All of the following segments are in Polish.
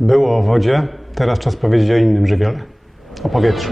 Było o wodzie, teraz czas powiedzieć o innym żywiole. O powietrzu.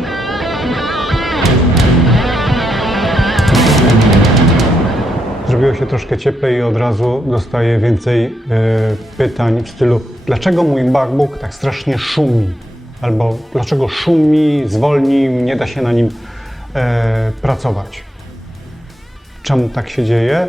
Zrobiło się troszkę cieplej i od razu dostaję więcej e, pytań w stylu dlaczego mój MacBook tak strasznie szumi? Albo dlaczego szumi, zwolni, nie da się na nim e, pracować? Czemu tak się dzieje?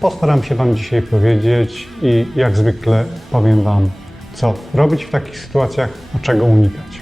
Postaram się Wam dzisiaj powiedzieć i jak zwykle powiem Wam, co robić w takich sytuacjach, a czego unikać.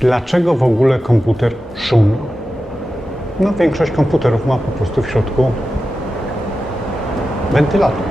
Dlaczego w ogóle komputer szumi? No, większość komputerów ma po prostu w środku wentylator.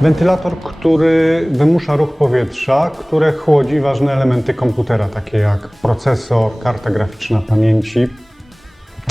Wentylator, który wymusza ruch powietrza, które chłodzi ważne elementy komputera, takie jak procesor, karta graficzna pamięci.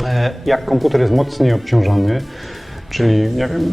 E, Jak komputer jest mocniej obciążony, czyli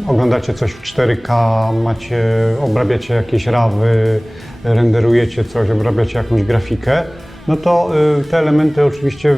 oglądacie coś w 4K, macie, obrabiacie jakieś rawy, renderujecie coś, obrabiacie jakąś grafikę, no to y, te elementy oczywiście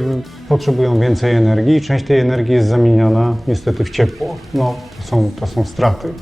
potrzebują więcej energii i część tej energii jest zamieniana niestety w ciepło. No, to są, to są straty. Y,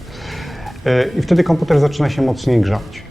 I wtedy komputer zaczyna się mocniej grzać.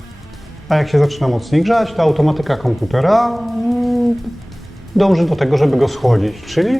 A jak się zaczyna mocniej grzać, to automatyka komputera mm, dąży do tego, żeby go schłodzić, czyli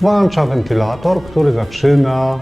włącza wentylator, który zaczyna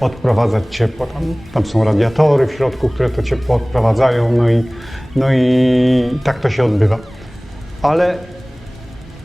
odprowadzać ciepło. Tam, tam są radiatory w środku, które to ciepło odprowadzają, no i, no i tak to się odbywa. Ale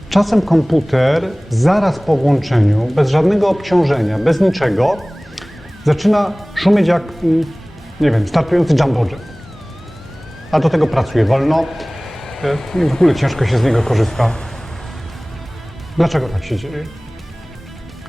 czasem komputer zaraz po włączeniu, bez żadnego obciążenia, bez niczego, zaczyna szumieć jak, mm, nie wiem, startujący jumbo jet. A do tego pracuje wolno e, i w ogóle ciężko się z niego korzysta. Dlaczego tak się dzieje?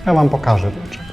Ja Wam pokażę dlaczego.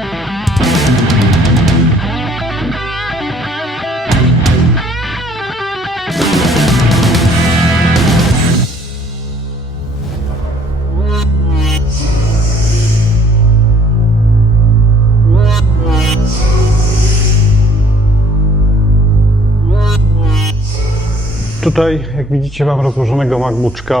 Tutaj, jak widzicie, mam rozłożonego MacBooka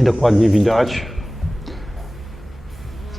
i dokładnie widać.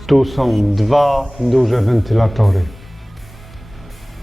Tu są dwa duże wentylatory.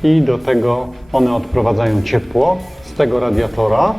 I do tego one odprowadzają ciepło z tego radiatora,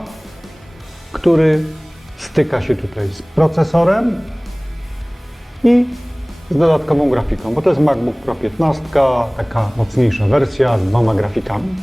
który styka się tutaj z procesorem i z dodatkową grafiką, bo to jest MacBook Pro 15, taka mocniejsza wersja z dwoma grafikami.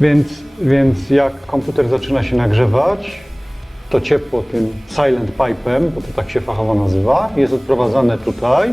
Więc, więc jak komputer zaczyna się nagrzewać, to ciepło tym silent pipe'em, bo to tak się fachowo nazywa, jest odprowadzane tutaj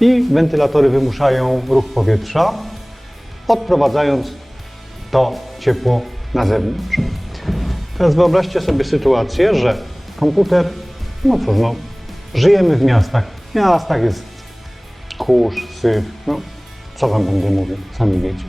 i wentylatory wymuszają ruch powietrza, odprowadzając to ciepło na zewnątrz. Teraz wyobraźcie sobie sytuację, że komputer, no cóż, no, żyjemy w miastach. W miastach jest kurz, syf, no co wam będę mówił, sami wiecie.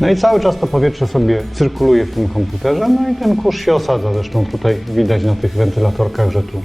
No i cały czas to powietrze sobie cyrkuluje w tym komputerze, no i ten kurz się osadza. Zresztą tutaj widać na tych wentylatorkach, że tu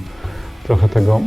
trochę tego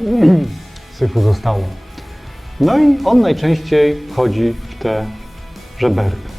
syfu zostało. No i on najczęściej wchodzi w te żeberka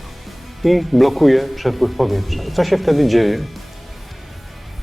i blokuje przepływ powietrza. Co się wtedy dzieje?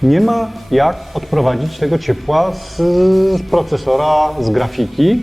Nie ma jak odprowadzić tego ciepła z procesora, z grafiki.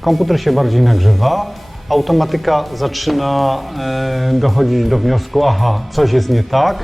Komputer się bardziej nagrzewa, automatyka zaczyna e, dochodzić do wniosku, aha, coś jest nie tak,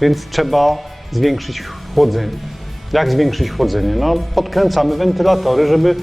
więc trzeba zwiększyć chłodzenie. Jak zwiększyć chłodzenie? No, podkręcamy wentylatory, żeby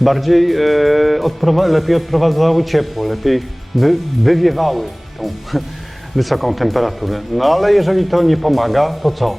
bardziej e, lepiej odprowadzały ciepło, lepiej wy- wywiewały tą wysoką temperaturę. No ale jeżeli to nie pomaga, to co?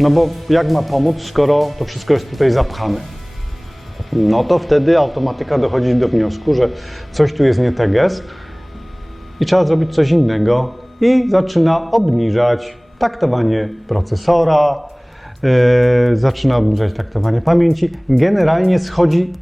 No bo jak ma pomóc, skoro to wszystko jest tutaj zapchane? No to wtedy automatyka dochodzi do wniosku, że coś tu jest nie teges i trzeba zrobić coś innego i zaczyna obniżać taktowanie procesora, yy, zaczyna obniżać taktowanie pamięci. Generalnie schodzi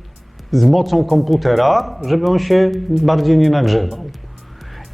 z mocą komputera, żeby on się bardziej nie nagrzewał.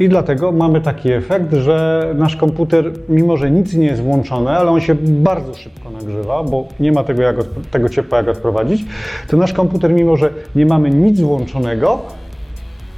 I dlatego mamy taki efekt, że nasz komputer, mimo że nic nie jest włączone, ale on się bardzo szybko nagrzewa, bo nie ma tego, jak tego ciepła jak odprowadzić, to nasz komputer, mimo że nie mamy nic włączonego,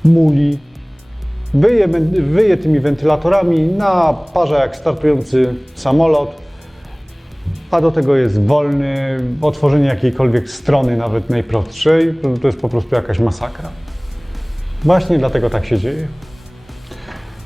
muli, wyje, wyje tymi wentylatorami na parze jak startujący samolot, a do tego jest wolny, otworzenie jakiejkolwiek strony, nawet najprostszej, to jest po prostu jakaś masakra. Właśnie dlatego tak się dzieje.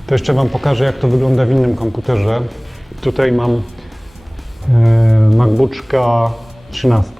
To jeszcze Wam pokażę, jak to wygląda w innym komputerze. Tutaj mam e, MacBooka 13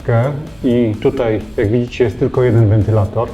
i tutaj, jak widzicie, jest tylko jeden wentylator,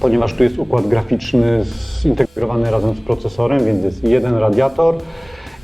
ponieważ tu jest układ graficzny zintegrowany razem z procesorem, więc jest jeden radiator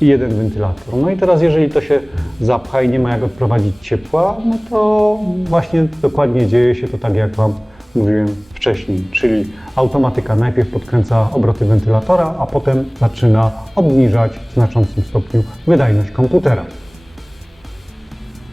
i jeden wentylator. No i teraz, jeżeli to się zapcha i nie ma jak odprowadzić ciepła, no to właśnie dokładnie dzieje się to tak, jak Wam mówiłem wcześniej, czyli automatyka najpierw podkręca obroty wentylatora, a potem zaczyna obniżać w znaczącym stopniu wydajność komputera.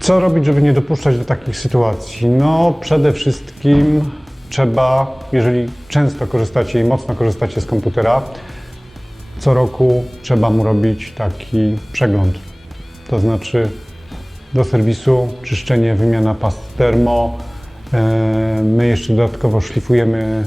Co robić, żeby nie dopuszczać do takich sytuacji? No, przede wszystkim trzeba, jeżeli często korzystacie i mocno korzystacie z komputera, co roku trzeba mu robić taki przegląd. To znaczy do serwisu, czyszczenie, wymiana past termo. E, My jeszcze dodatkowo szlifujemy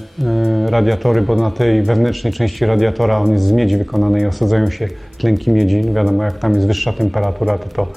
e, radiatory, bo na tej wewnętrznej części radiatora on jest z miedzi wykonany i osadzają się tlenki miedzi. Wiadomo, jak tam jest wyższa temperatura, to to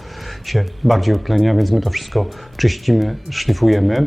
się bardziej utlenia, więc my to wszystko czyścimy, szlifujemy.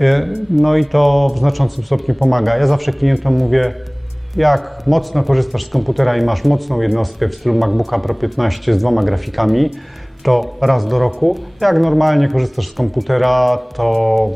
E, No i to w znaczącym stopniu pomaga. Ja zawsze klientom mówię, jak mocno korzystasz z komputera i masz mocną jednostkę w stylu MacBooka Pro 15 z dwoma grafikami, to raz do roku. Jak normalnie korzystasz z komputera, to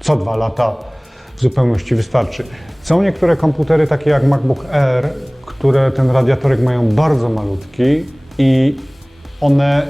co dwa lata w zupełności wystarczy. Są niektóre komputery, takie jak MacBook Air, które ten radiatorek mają bardzo malutki i one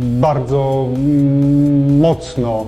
bardzo mm, mocno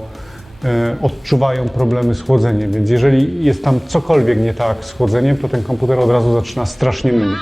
e, odczuwają problemy z chłodzeniem, więc jeżeli jest tam cokolwiek nie tak z chłodzeniem, to ten komputer od razu zaczyna strasznie mylić.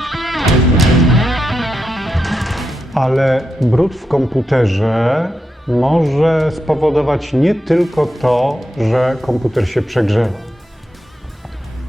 Ale brud w komputerze może spowodować nie tylko to, że komputer się przegrzewa.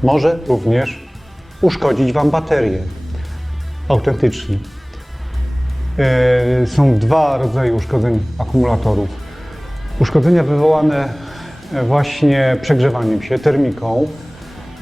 Może również uszkodzić Wam baterię. Autentycznie. E, Są dwa rodzaje uszkodzeń akumulatorów. Uszkodzenia wywołane e, właśnie przegrzewaniem się, termiką.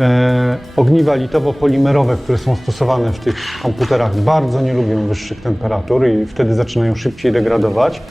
E, Ogniwa litowo-polimerowe, które są stosowane w tych komputerach, bardzo nie lubią wyższych temperatur i wtedy zaczynają szybciej degradować,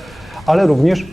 ale również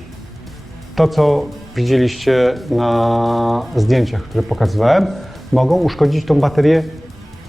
to, co widzieliście na zdjęciach, które pokazywałem, mogą uszkodzić tą baterię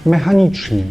mechanicznie.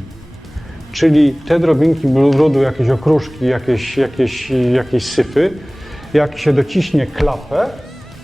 Czyli te drobinki brudu, jakieś okruszki, jakieś, jakieś, jakieś syfy, jak się dociśnie klapę,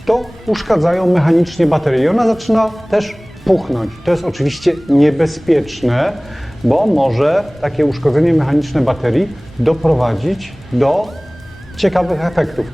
to uszkadzają mechanicznie baterię i ona zaczyna też puchnąć. To jest oczywiście niebezpieczne, bo może takie uszkodzenie mechaniczne baterii doprowadzić do ciekawych efektów.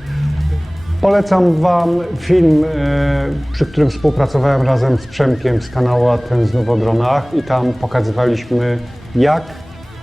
Polecam Wam film, e, przy którym współpracowałem razem z Przemkiem z kanału Ten Znów o dronach i tam pokazywaliśmy, jak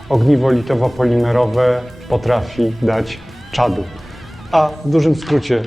ogniwo litowo-polimerowe potrafi dać czadu. A w dużym skrócie,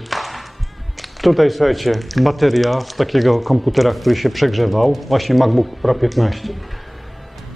tutaj słuchajcie, bateria z takiego komputera, który się przegrzewał, właśnie MacBook Pro 15.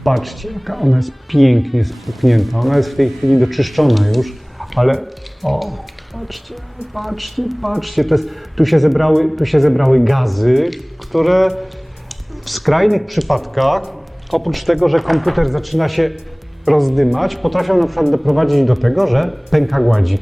Patrzcie, jaka ona jest pięknie spuchnięta. Ona jest w tej chwili doczyszczona już, ale o, patrzcie, patrzcie, patrzcie. To jest, tu, się zebrały, tu się zebrały gazy, które w skrajnych przypadkach, oprócz tego, że komputer zaczyna się rozdymać, potrafią na przykład doprowadzić do tego, że pęka gładzik.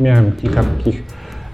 Miałem kilka takich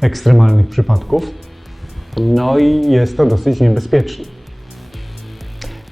ekstremalnych przypadków. No i jest to dosyć niebezpieczne.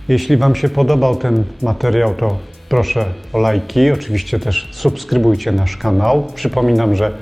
Jeśli Wam się podobał ten materiał, to proszę o lajki. Oczywiście też subskrybujcie nasz kanał. Przypominam, że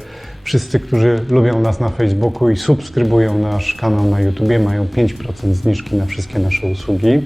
wszyscy, którzy lubią nas na Facebooku i subskrybują nasz kanał na YouTube, mają 5% zniżki na wszystkie nasze usługi.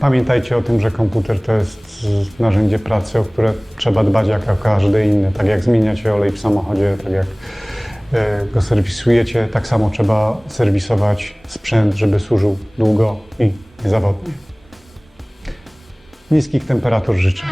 Pamiętajcie o tym, że komputer to jest narzędzie pracy, o które trzeba dbać jak o każde inne. Tak jak zmieniacie olej w samochodzie, tak jak e, go serwisujecie, tak samo trzeba serwisować sprzęt, żeby służył długo i niezawodnie. Niskich temperatur życzę.